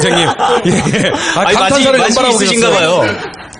선생님. 예, 예. 아, 아니, 감탄사를 연발하고 계셨어요. 봐요.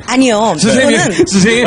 아니요. 선생님, 이거는 선생님.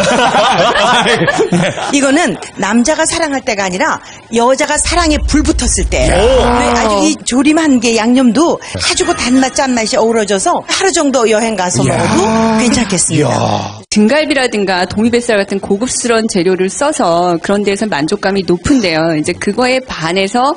네. 이거는 남자가 사랑할 때가 아니라 여자가 사랑에 불 붙었을 때. 네, 아주 이 조림한 게 양념도 아주 그 단맛 짠맛이 어우러져서 하루 정도 여행 가서 먹어도 괜찮겠습니다. 등갈비라든가 도미뱃살 같은 고급스러운 재료를 써서 그런 데에서 만족감이 높은데요. 이제 그거에 반해서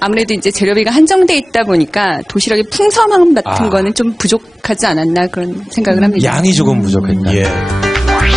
아무래도 이제 재료비가 한정돼 있다 보니까 도시락의 풍성함 같은 아. 거는 좀 부족하지 않았나 그런 생각을 합니다. 양이 조금 부족했다. 예.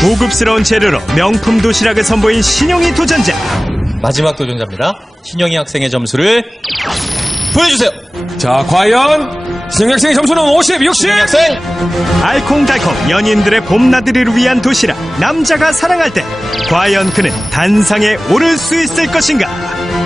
고급스러운 재료로 명품 도시락을 선보인 신용이 도전자. 마지막 도전자입니다. 신영희 학생의 점수를 보여주세요. 자, 과연 신영 학생의 점수는 50, 60. 신영희 학생 알콩달콩 연인들의 봄나들이를 위한 도시락. 남자가 사랑할 때. 과연 그는 단상에 오를 수 있을 것인가?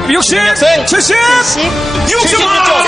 60, 학생. 70, 60. 76점.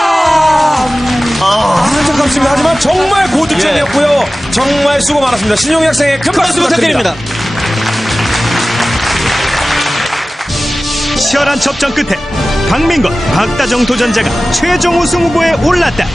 아, 안타깝습니다. 하지만 정말 고득점이었고요. 정말 수고 많았습니다. 신용희 학생의 큰 박수 부탁드립니다. 부탁드립니다. 치열한 접전 끝에 박민건, 박다정 도전자가 최종 우승 후보에 올랐다.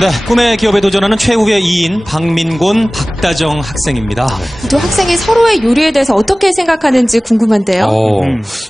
네, 꿈의 기업에 도전하는 최후의 2인 박민곤, 박다정 학생입니다. 두 학생이 서로의 요리에 대해서 어떻게 생각하는지 궁금한데요. 어.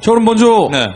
자, 그럼 먼저 네.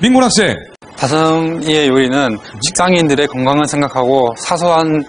민곤 학생. 다성이의 요리는 직장인들의 건강을 생각하고 사소한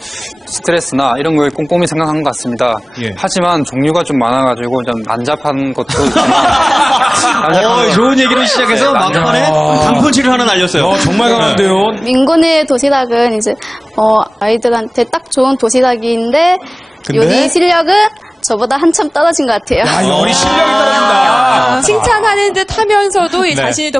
스트레스나 이런 걸 꼼꼼히 생각한 것 같습니다. 예. 하지만 종류가 좀 많아가지고 좀 난잡한 것도 있지만 어, 좋은 얘기로 시작해서 막판에 단펀치를 하나 날렸어요. 어, 정말 강한데요. 민곤의 도시락은 이제 어, 아이들한테 딱 좋은 도시락인데 근데? 요리 실력은 저보다 한참 떨어진 것 같아요. 아, 요리 실력이 떨어진다. 아, 칭찬하는 듯 하면서도 이 네. 자신을 더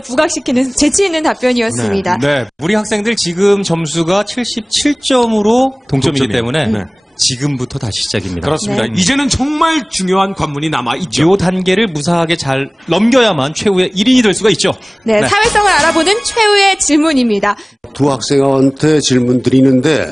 부각시키는 재치 있는 답변이었습니다. 네. 우리 학생들 지금 점수가 77점으로 동점이기 동점이에요. 때문에 네. 지금부터 다시 시작입니다. 그렇습니다. 네. 이제는 정말 중요한 관문이 남아 있죠. 요 단계를 무사하게 잘 넘겨야만 최후의 1인이 될 수가 있죠. 네, 사회성을 알아보는 최후의 질문입니다. 두 학생한테 질문 드리는데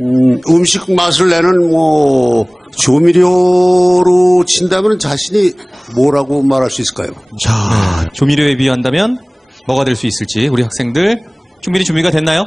음, 음식 맛을 내는 뭐 조미료로 친다면 자신이 뭐라고 말할 수 있을까요? 자, 조미료에 비한다면 뭐가 될 수 있을지 우리 학생들 준비는 준비가 됐나요?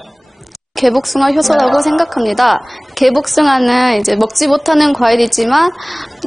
개복숭아 효소라고 생각합니다. 개복숭아는 이제 먹지 못하는 과일이지만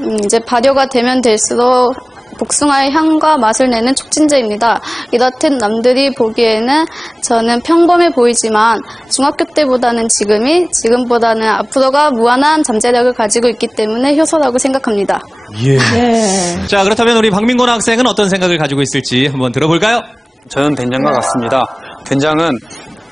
음, 이제 발효가 되면 될수록 복숭아의 향과 맛을 내는 촉진제입니다. 이렇듯 남들이 보기에는 저는 평범해 보이지만 중학교 때보다는 지금이 지금보다는 앞으로가 무한한 잠재력을 가지고 있기 때문에 효소라고 생각합니다. 예. 자, 그렇다면 우리 박민곤 학생은 어떤 생각을 가지고 있을지 한번 들어볼까요? 저는 된장과 같습니다. 된장은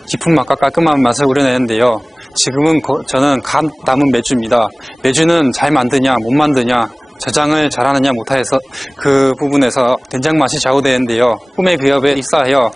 깊은 맛과 깔끔한 맛을 우려내는데요. 지금은 거- 저는 간 담은 매주입니다. 매주는 잘 만드냐 못 만드냐 저장을 잘하느냐 못해서 그 부분에서 된장 맛이 좌우되는데요. 꿈의 기업에 입사하여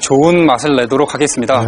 좋은 맛을 내도록 하겠습니다.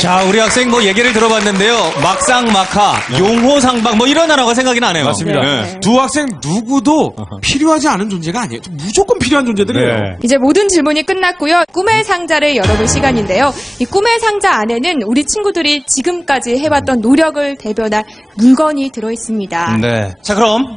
자, 우리 학생 뭐 얘기를 들어봤는데요. 막상 막하, 용호상박 뭐 이런 단어가 생각이 나네요. 맞습니다. 네. 두 학생 누구도 필요하지 않은 존재가 아니에요. 무조건 필요한 존재들이에요. 이제 모든 질문이 끝났고요. 꿈의 상자를 열어볼 시간인데요. 이 꿈의 상자 안에는 우리 친구들이 지금까지 해왔던 노력을 대변할 물건이 들어있습니다. 네. 자, 그럼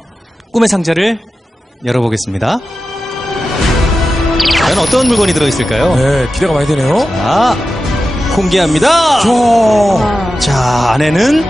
꿈의 상자를 열어보겠습니다. 과연 어떤 물건이 들어있을까요? 네, 기대가 많이 되네요. 자, 공개합니다. 저, 자, 안에는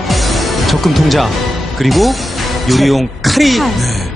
적금 통장 그리고 요리용 칼이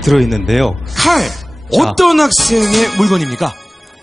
들어있는데요. 칼. 어떤 학생의 물건입니까?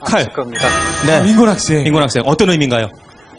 칼. 겁니다. 네. 민곤 학생. 민곤 학생 어떤 의미인가요?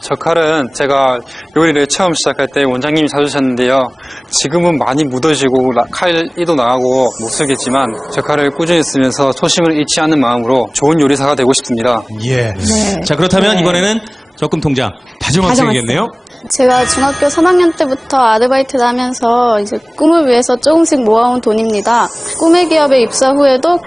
저 칼은 제가 요리를 처음 시작할 때 원장님이 사주셨는데요. 지금은 많이 묻어지고 라- 칼이도 나가고 못 쓰겠지만 저 칼을 꾸준히 쓰면서 초심을 잃지 않는 마음으로 좋은 요리사가 되고 싶습니다. 예. 네. 자, 그렇다면 이번에는 적금 통장. 다정 학생이겠네요. 제가 중학교 3학년 때부터 아르바이트를 하면서 이제 꿈을 위해서 조금씩 모아온 돈입니다. 꿈의 기업에 입사 후에도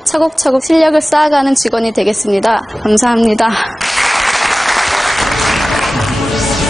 차곡차곡 실력을 쌓아가는 직원이 되겠습니다. 감사합니다.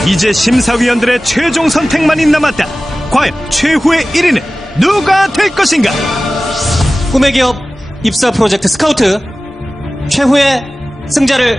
이제 심사위원들의 최종 선택만이 남았다. 과연 최후의 1위는 누가 될 것인가? 꿈의 기업 입사 프로젝트 스카우트 최후의 승자를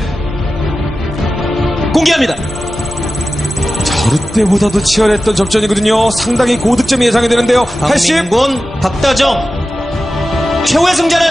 공개합니다. 자, 어느 때보다도 치열했던 접전이거든요. 상당히 고득점이 예상이 되는데요. 80. 박민곤, 박다정 최후의 승자는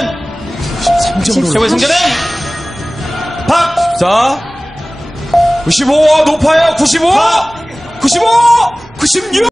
3점으로. 최후의 승자는 박 자, 95 높아요. 95. 95. 96.